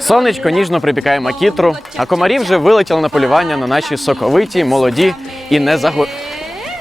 Сонечко ніжно припікає макітру, а комарі вже вилетіли на полювання на наші соковиті, молоді і незагорілі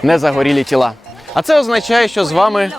заго... не тіла. А це означає, що з вами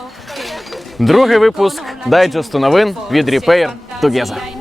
другий випуск дайджесту новин від Repair Together.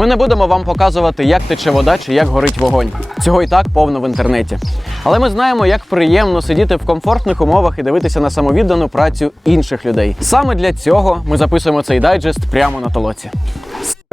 Ми не будемо вам показувати, як тече вода чи як горить вогонь. Цього і так повно в інтернеті. Але ми знаємо, як приємно сидіти в комфортних умовах і дивитися на самовіддану працю інших людей. Саме для цього ми записуємо цей дайджест прямо на толоці.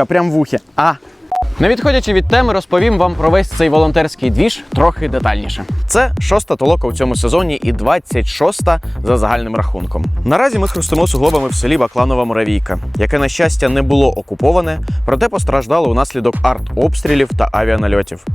Прям в ухі. А. Не відходячи від теми, розповім вам про весь цей волонтерський двіж трохи детальніше. Це шоста толока у цьому сезоні і 26-та за загальним рахунком. Наразі ми хрустимо суглобами в селі Бакланова Муравійка, яке, на щастя, не було окуповане, проте постраждало унаслідок артобстрілів та авіанальотів.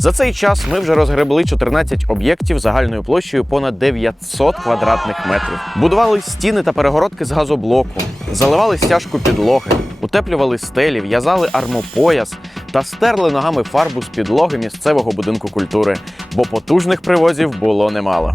За цей час ми вже розгребли 14 об'єктів загальною площею понад 900 квадратних метрів. Будували стіни та перегородки з газоблоку, заливали стяжку підлоги, утеплювали стелі, в'язали армопояс та стерли ногами фарбу з підлоги місцевого будинку культури, бо потужних привозів було немало.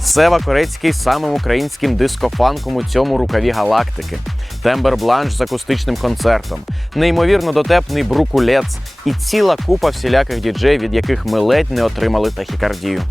Сева Корецький самим українським дискофанком у цьому рукаві галактики. Тембер Бланш з акустичним концертом, неймовірно дотепний брукулець і ціла купа всіляких діджей, від яких ми ледь не отримали тахікардію.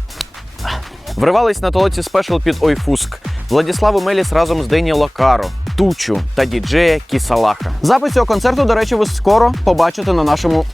Вривались на толоці спешл під Ойфуск, Владіславу Меліс разом з Дені Локаро, Тучу та діджея Кісалаха. Запис цього концерту, до речі, ви скоро побачите на нашому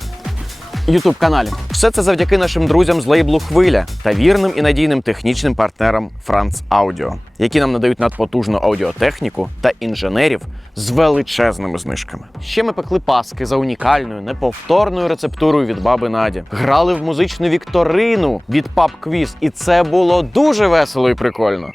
youtube каналі. Все це завдяки нашим друзям з лейблу Хвиля та вірним і надійним технічним партнерам Франц Аудіо, які нам надають надпотужну аудіотехніку та інженерів з величезними знижками. Ще ми пекли паски за унікальною, неповторною рецептурою від баби Наді. Грали в музичну вікторину від Pub Quiz, і це було дуже весело і прикольно.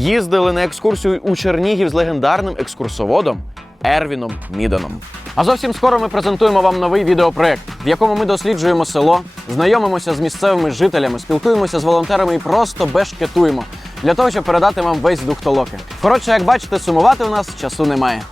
Їздили на екскурсію у Чернігів з легендарним екскурсоводом Ервіном Міданом. А зовсім скоро ми презентуємо вам новий відеопроект, в якому ми досліджуємо село, знайомимося з місцевими жителями, спілкуємося з волонтерами і просто бешкетуємо для того, щоб передати вам весь дух толоки. Коротше, як бачите, сумувати у нас часу немає.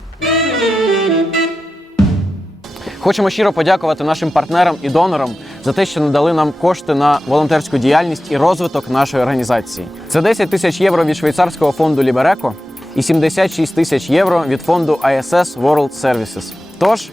Хочемо щиро подякувати нашим партнерам і донорам за те, що надали нам кошти на волонтерську діяльність і розвиток нашої організації. Це 10 тисяч євро від швейцарського фонду Лібереко і 76 тисяч євро від фонду ISS World Services. Тож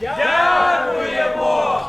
дякуємо!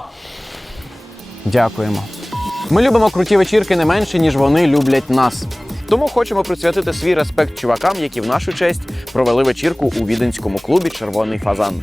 Дякуємо. Ми любимо круті вечірки не менше, ніж вони люблять нас. Тому хочемо присвятити свій респект чувакам, які в нашу честь провели вечірку у віденському клубі Червоний фазан.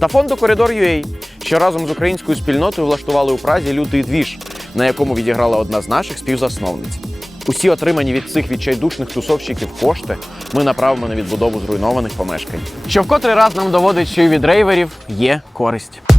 Та фонду Коридор UA, що разом з українською спільнотою влаштували у Празі лютий двіж, на якому відіграла одна з наших співзасновниць. Усі отримані від цих відчайдушних тусовщиків кошти ми направимо на відбудову зруйнованих помешкань. Що в котрий раз нам доводить, що і від рейверів є користь.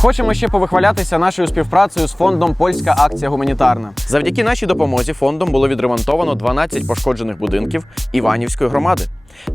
Хочемо ще повихвалятися нашою співпрацею з фондом Польська акція гуманітарна. Завдяки нашій допомозі фондом було відремонтовано 12 пошкоджених будинків Іванівської громади.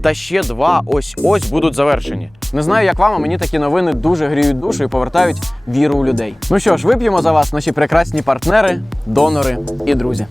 Та ще два ось ось будуть завершені. Не знаю, як вам, а мені такі новини дуже гріють душу і повертають віру у людей. Ну що ж, вип'ємо за вас, наші прекрасні партнери, донори і друзі.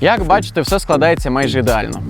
Як бачите, все складається майже ідеально.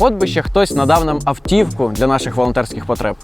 От би ще хтось надав нам автівку для наших волонтерських потреб.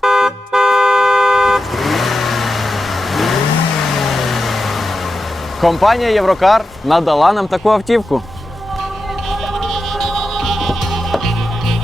Компанія Єврокар надала нам таку автівку.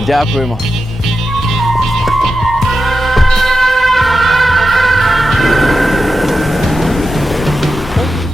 Дякуємо.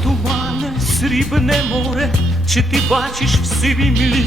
Тумане, срібне море, чи ти бачиш в сивій млі,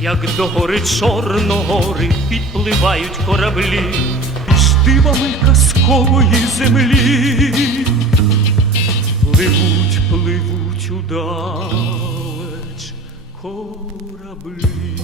як до гори Чорногори підпливають кораблі, між дивами казкової землі, пливуть, чудалеч кораблі.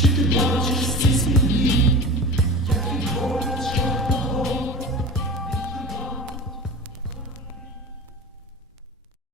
Чи ти бачиш?